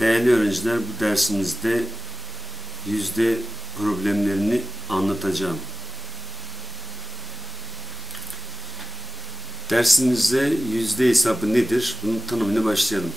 Değerli öğrenciler bu dersimizde yüzde problemlerini anlatacağım. Dersimize yüzde hesabı nedir? Bunun tanımına başlayalım.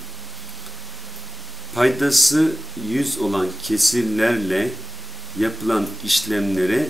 Paydası 100 olan kesirlerle yapılan işlemlere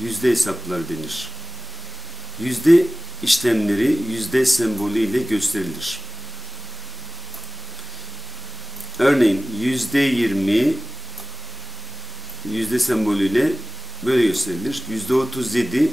yüzde hesapları denir. Yüzde işlemleri yüzde sembolü ile gösterilir. Örneğin yüzde yirmi yüzde sembolüyle böyle gösterilir. Yüzde otuz yedi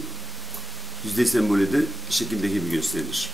yüzde sembolü de şekildeki gibi gösterilir.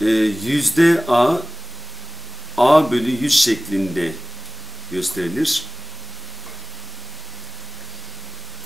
Ee, yüzde A A bölü 100 şeklinde gösterilir.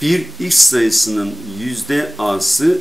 Bir x sayısının yüzde a'sı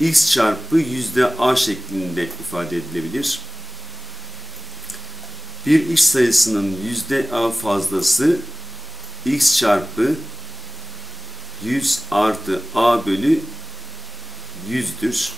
x çarpı yüzde a şeklinde ifade edilebilir. Bir x sayısının yüzde a fazlası x çarpı 100 artı a bölü 100'dür.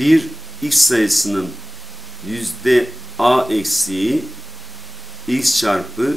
Bir x sayısının yüzde a eksiği x çarpı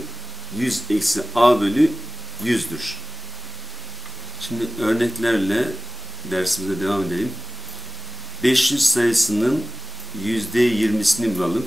100 eksi a bölü 100'dür. Şimdi örneklerle dersimize devam edelim. 500 sayısının %20'sini bulalım.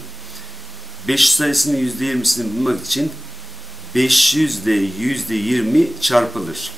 500 sayısının %20'sini bulmak için 500 ile %20 çarpılır.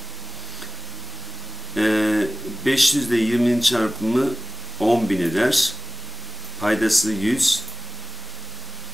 Ee, 500 ile 20'nin çarpımı 10.000 eder. Paydası 100.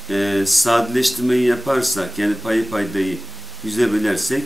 Ee, sadeleştirmeyi yaparsak yani payı paydayı 100'e bölersek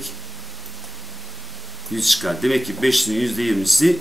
100 çıkar. Demek ki 5'in %20'si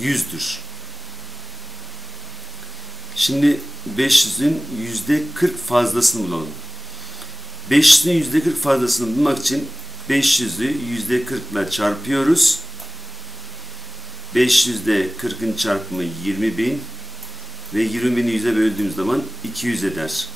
100'dür. Şimdi 500'ün %40 fazlasını bulalım. 500'ün %40 fazlasını bulmak için 500'ü %40 ile çarpıyoruz. 500'de 40'ın çarpımı 20.000 ve 20.000'i 100'e böldüğümüz zaman 200 eder.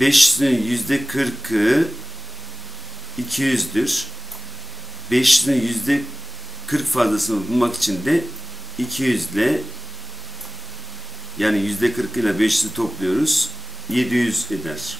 500'ün %40'ı 200'dür. 500'ün yüzde 40 fazlasını bulmak için de 200 ile yani yüzde 40 ile 500'ü topluyoruz. 700 eder.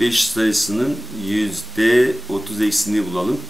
5 sayısının yüzde 30 eksiğini bulalım.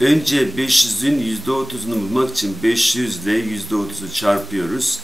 Önce 500'ün yüzde 30'unu bulmak için 500 ile yüzde 30'u çarpıyoruz.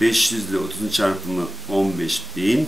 500 ile 30'un çarpımı 15.000.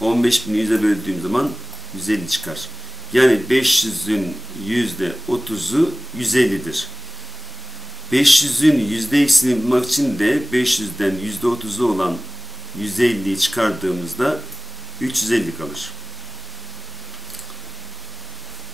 15.000'i 100'e böldüğüm zaman 150 çıkar. Yani 500'ün yüzde 30'u 150'dir. 500'ün yüzde x'ini bulmak için de 500'den yüzde 30'u olan 150'yi çıkardığımızda 350 kalır.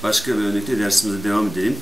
Başka bir örnekte dersimize devam edelim.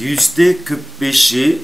Yüzde 45'i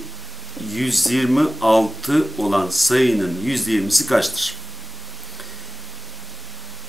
126 olan sayının yüzde 20'si kaçtır?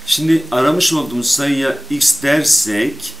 Şimdi aramış olduğumuz sayıya x dersek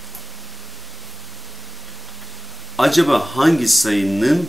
acaba hangi sayının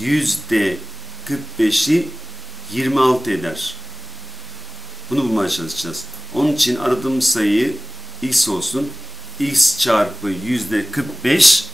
yüzde 45'i 26 eder? Bunu bulmaya çalışacağız. Onun için aradığımız sayı x olsun. x çarpı yüzde 45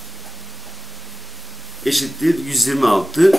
eşittir 126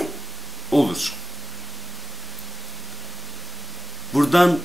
olur. Buradan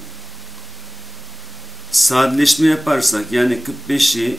sadeleşme yaparsak yani 45'i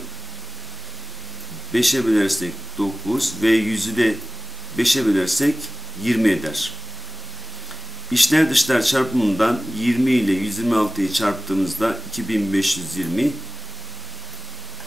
5'e bölersek 9 ve 100'ü de 5'e bölersek 20 eder. İşler dışlar çarpımından 20 ile 126'yı çarptığımızda 2520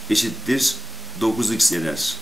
eşittir 9x eder.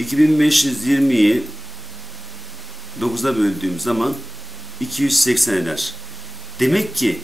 2520'yi 9'a böldüğüm zaman 280 eder. Demek ki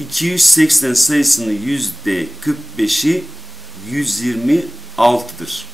280 sayısının yüzde 45'i 126'dır.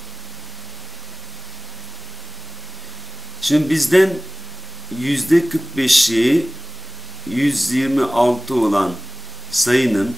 Şimdi bizden yüzde 45'i 126 olan sayının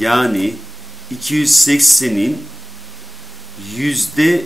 yani 280'in yüzde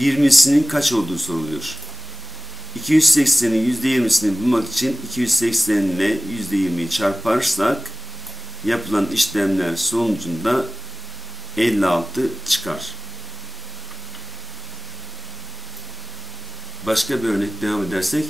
20'sinin kaç olduğu soruluyor. 280'in yüzde 20'sini bulmak için 280 ile yüzde 20'yi çarparsak yapılan işlemler sonucunda 56 çıkar. Başka bir örnek devam edersek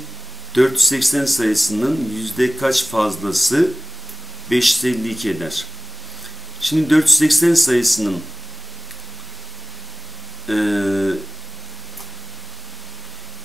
480 sayısının yüzde kaç fazlası 552 eder? Şimdi 480 sayısının e,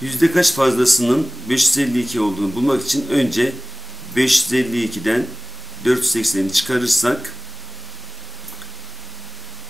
yüzde kaç fazlasının 552 olduğunu bulmak için önce 552'den 480'i çıkarırsak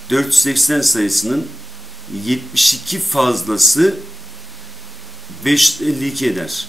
480 sayısının 72 fazlası 552 eder.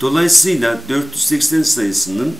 Dolayısıyla 480 sayısının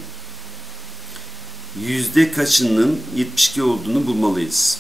yüzde kaçının 72 olduğunu bulmalıyız.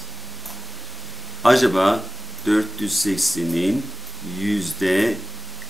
Acaba 480'in yüzde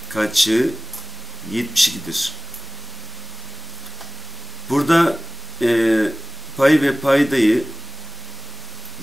kaçı 72'dir? Burada e, pay ve paydayı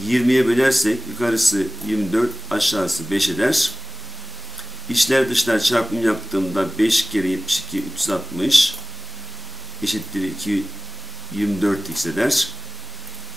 20'ye bölersek yukarısı 24 aşağısı 5 eder. İçler dışlar çarpım yaptığımda 5 kere 72 360 eşittir 2 24x eder.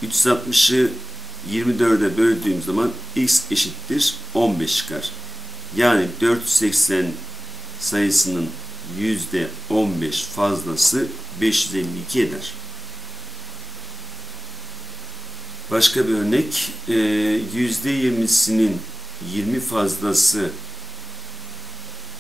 360'ı 24'e böldüğüm zaman x eşittir 15 çıkar. Yani 480 sayısının %15 fazlası 552 eder. Başka bir örnek, %20'sinin 20 fazlası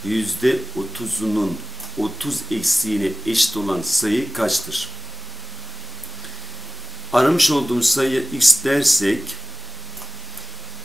%30'unun 30 eksiğine eşit olan sayı kaçtır? Aramış olduğumuz sayı x dersek,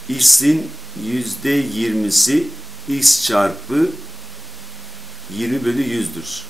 x'in %20'si x çarpı 20 bölü 100'dür.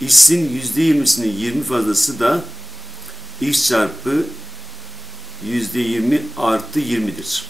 x'in %20'sinin 20 fazlası da x çarpı %20 artı 20'dir.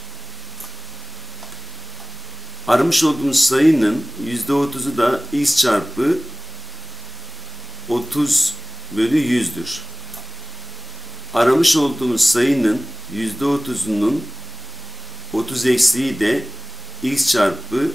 Aramış olduğumuz sayının %30'u da x çarpı 30 bölü 100'dür. Aramış olduğumuz sayının %30'unun 30 eksiği de x çarpı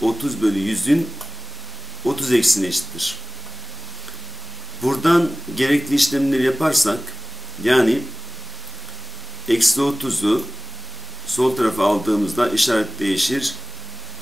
30 bölü 100'ün 30 eksiğine eşittir. Buradan gerekli işlemleri yaparsak yani eksi 30'u sol tarafa aldığımızda işaret değişir.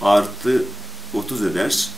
Artı 30 eder.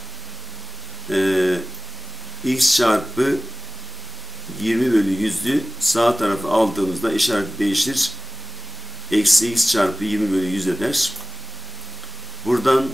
Ee, x çarpı 20 bölü 100'ü sağ tarafa aldığımızda işaret değişir. Eksi x çarpı 20 bölü 100 eder. Buradan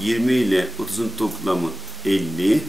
20 ile 30'un toplamı 50.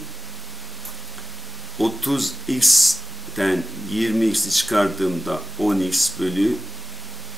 30x'ten 20x'i çıkardığımda 10x bölü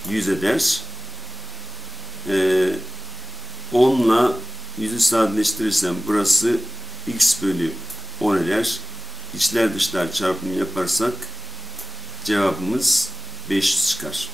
100 eder. Ee, 10 ile 100'ü sadeleştirirsem burası x bölü 10 eder. İçler dışlar çarpımı yaparsak cevabımız 500 çıkar.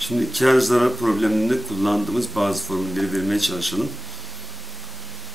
Şimdi kar zarar probleminde kullandığımız bazı formülleri vermeye çalışalım.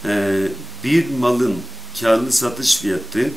Ee, bir malın karlı satış fiyatı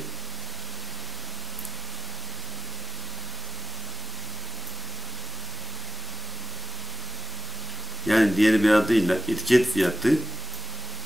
yani diğer bir adıyla etiket fiyatı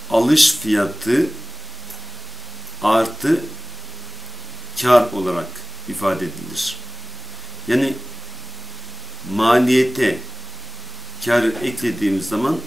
alış fiyatı artı kar olarak ifade edilir. Yani maliyete kar eklediğimiz zaman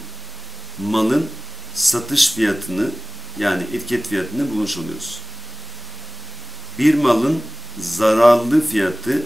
malın satış fiyatını yani etiket fiyatını bulmuş oluyoruz. Bir malın zararlı fiyatı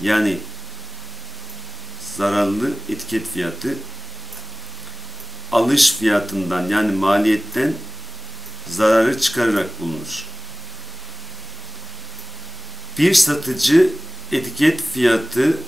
yani zararlı etiket fiyatı alış fiyatından yani maliyetten zararı çıkararak bulunur. Bir satıcı etiket fiyatı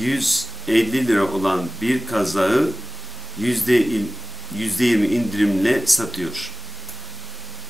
150 lira olan bir kazağı %20 indirimle satıyor.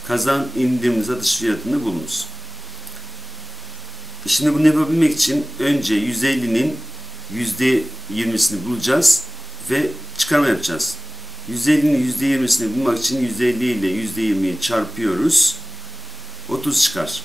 Kazan indirim satış fiyatını bulunuz. Şimdi bunu yapabilmek için önce 150'nin %20'sini bulacağız ve çıkarma yapacağız. 150'nin %20'sini bulmak için 150 ile %20'yi çarpıyoruz. 30 çıkar.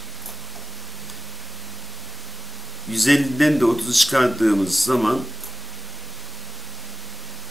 150'den de 30'u çıkardığımız zaman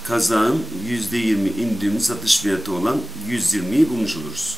kazağın %20 indirimli satış fiyatı olan 120'yi bulmuş oluruz.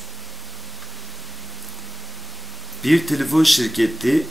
Bir telefon şirketi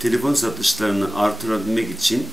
telefon satışlarını artırabilmek için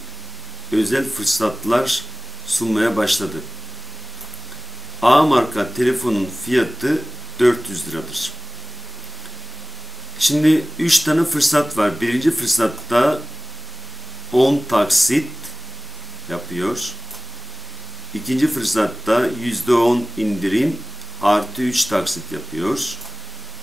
özel fırsatlar sunmaya başladı. A marka telefonun fiyatı 400 liradır. Şimdi 3 tane fırsat var. Birinci fırsatta 10 taksit yapıyor. İkinci fırsatta %10 indirim artı 3 taksit yapıyor.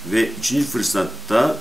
Ve üçüncü fırsatta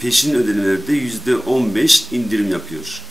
peşin ödemelerde %15 indirim yapıyor.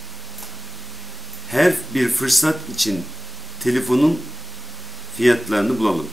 Her bir fırsat için telefonun fiyatlarını bulalım.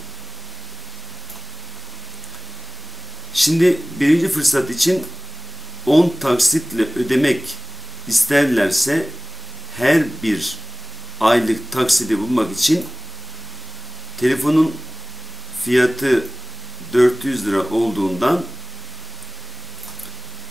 Şimdi birinci fırsat için 10 taksitle ödemek isterlerse her bir aylık taksidi bulmak için telefonun fiyatı 400 lira olduğundan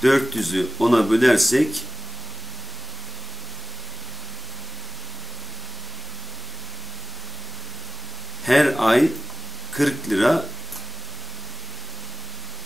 400'ü ona bölersek her ay 40 lira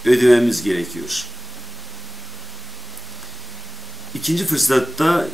ödememiz gerekiyor. İkinci fırsatta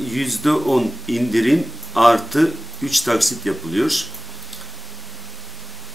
%10 indirim artı 3 taksit yapılıyor.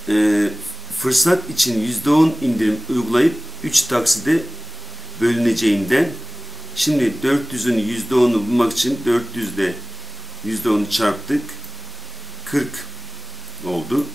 Ee, fırsat için %10 indirim uygulayıp 3 takside bölüneceğinden şimdi 400'ün %10'u bulmak için 400'de %10'u çarptık 40 oldu.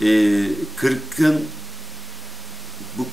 Ee, 40'ın bu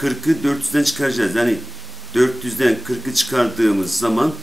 40'ı 400'den çıkaracağız. Yani 400'den 40'ı çıkardığımız zaman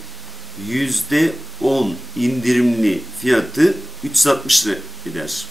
%10 indirimli fiyatı 360 lira eder.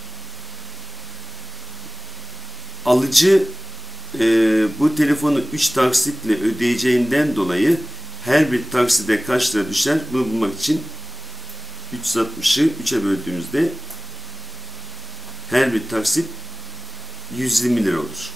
Alıcı e, bu telefonu 3 taksitle ödeyeceğinden dolayı her bir takside kaç lira düşer bunu bulmak için 360'ı 3'e böldüğümüzde her bir taksit 120 lira olur.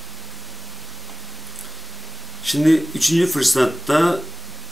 Şimdi üçüncü fırsatta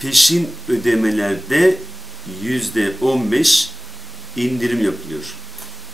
peşin ödemelerde yüzde on beş indirim yapılıyor.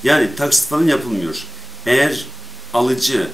Yani taksit falan yapılmıyor. Eğer alıcı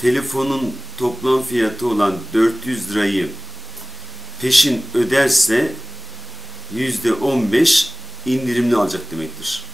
telefonun toplam fiyatı olan 400 lirayı peşin öderse yüzde on beş indirimli alacak demektir.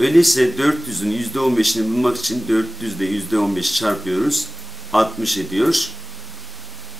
Öyleyse 400'ün %15'ini bulmak için 400 ile %15 çarpıyoruz. 60 ediyor.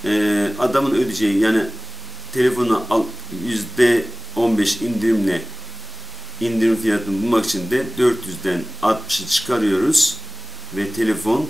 Ee, adamın ödeyeceği yani telefonu al, %15 indirimle indirim fiyatını bulmak için de 400'den 60'ı çıkarıyoruz ve telefon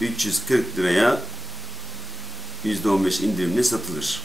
340 liraya %15 indirimle satılır.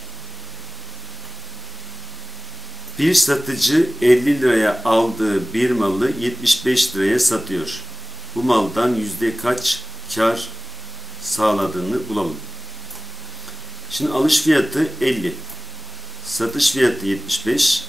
Bir satıcı 50 liraya aldığı bir malı 75 liraya satıyor. Bu maldan yüzde kaç kar sağladığını bulalım. Şimdi alış fiyatı 50. Satış fiyatı 75.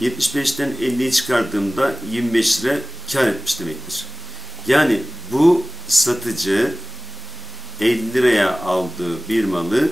75'ten 50'yi çıkardığımda 25 lira kar etmiş demektir. Yani bu satıcı 50 liraya aldığı bir malı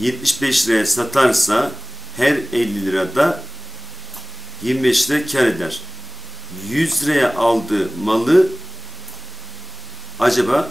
75 liraya satarsa her 50 lirada 25 lira kar eder. 100 liraya aldığı malı acaba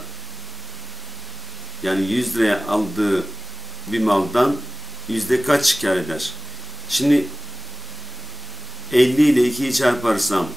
yani 100 liraya aldığı bir maldan yüzde kaç kar eder? Şimdi 50 ile 2'yi çarparsam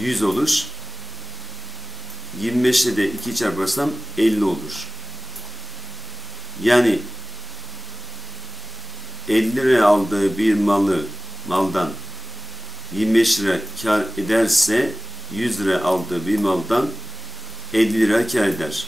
100 olur. 25 ile de 2'yi çarparsam 50 olur. Yani 50 liraya aldığı bir malı maldan 25 lira kar ederse 100 lira aldığı bir maldan 50 lira kar eder.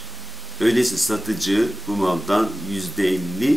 Öyleyse satıcı bu maldan %50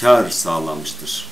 kar sağlamıştır.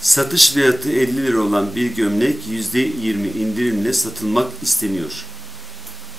Satış fiyatı 50 lira olan bir gömlek %20 indirimle satılmak isteniyor.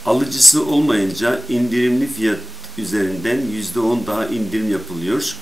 Alıcısı olmayınca indirimli fiyat üzerinden %10 daha indirim yapılıyor.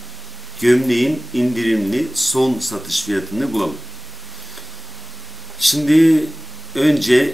Gömleğin indirimli son satış fiyatını bulalım. Şimdi önce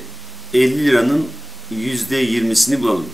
50 liranın %20'sini bulalım.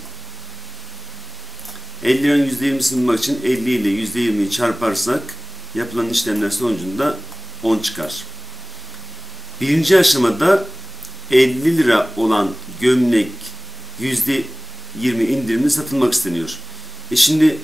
50 liranın %20'sini bulmak için 50 ile %20'yi çarparsak yapılan işlemler sonucunda 10 çıkar. Birinci aşamada 50 lira olan gömlek %20 indirimli satılmak isteniyor. E şimdi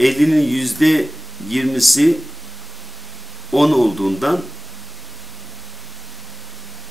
50'nin yüzde 20'si 10 olduğundan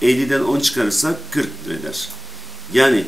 50'den 10 çıkarırsak 40 lira eder. Yani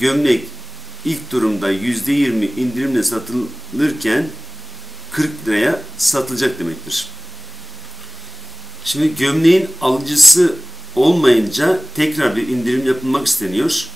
gömlek ilk durumda yüzde 20 indirimle satılırken 40 liraya satılacak demektir. Şimdi gömleğin alıcısı olmayınca tekrar bir indirim yapılmak isteniyor.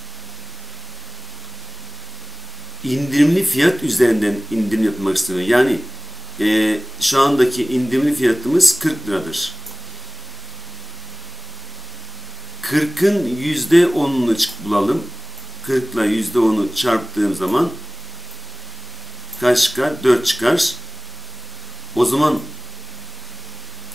İndirimli fiyat üzerinden indirim yapılmak isteniyor. Yani e, şu andaki indirimli fiyatımız 40 liradır. 40'ın %10'unu bulalım. 40 ile %10'u çarptığım zaman kaç çıkar? 4 çıkar. O zaman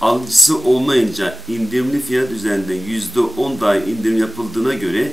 alıcısı olmayınca indirimli fiyat üzerinde %10 dahi indirim yapıldığına göre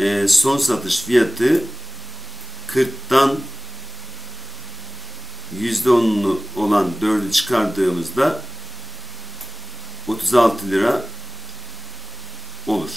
e, son satış fiyatı 40'tan %10'unu olan 4'ü çıkardığımızda 36 lira olur.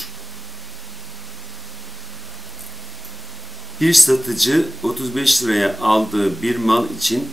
Bir satıcı 35 liraya aldığı bir mal için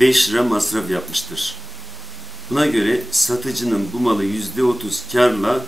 5 lira masraf yapmıştır. Buna göre satıcının bu malı %30 karla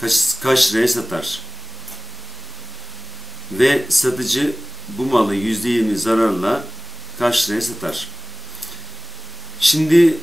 kaç, kaç liraya satar? Ve satıcı bu malı %20 zararla kaç liraya satar? Şimdi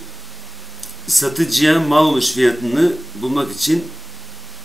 satıcıya mal oluş fiyatını bulmak için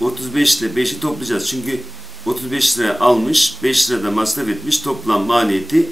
35 ile 5'i toplayacağız. Çünkü 35 liraya almış, 5 lirada masraf etmiş. Toplam maliyeti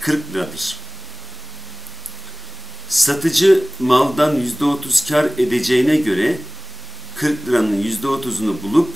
40 liradır. Satıcı maldan %30 kar edeceğine göre 40 liranın %30'unu bulup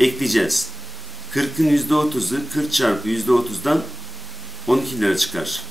ekleyeceğiz. 40'ın %30'u 40 çarpı %30'dan 12 lira çıkar.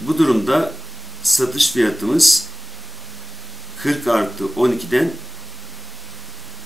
Bu durumda satış fiyatımız 40 artı 12'den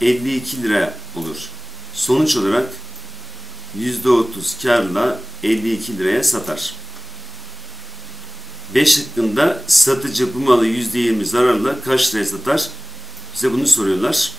52 lira olur. Sonuç olarak %30 karla 52 liraya satar. 5 şıkkında satıcı bu malı %20 zararla kaç liraya satar? Bize bunu soruyorlar.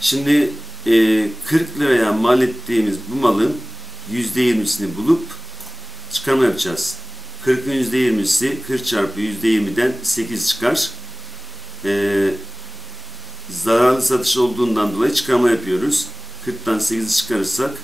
Şimdi e, 40 liraya mal ettiğimiz bu malın %20'sini bulup çıkarma yapacağız. 40'ın %20'si 40 çarpı %20'den 8 çıkar. E, zararlı satış olduğundan dolayı çıkarma yapıyoruz. 40'tan 8'i çıkarırsak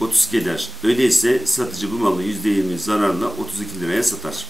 32 eder. Öyleyse satıcı bu malı %20 zararla 32 liraya satar.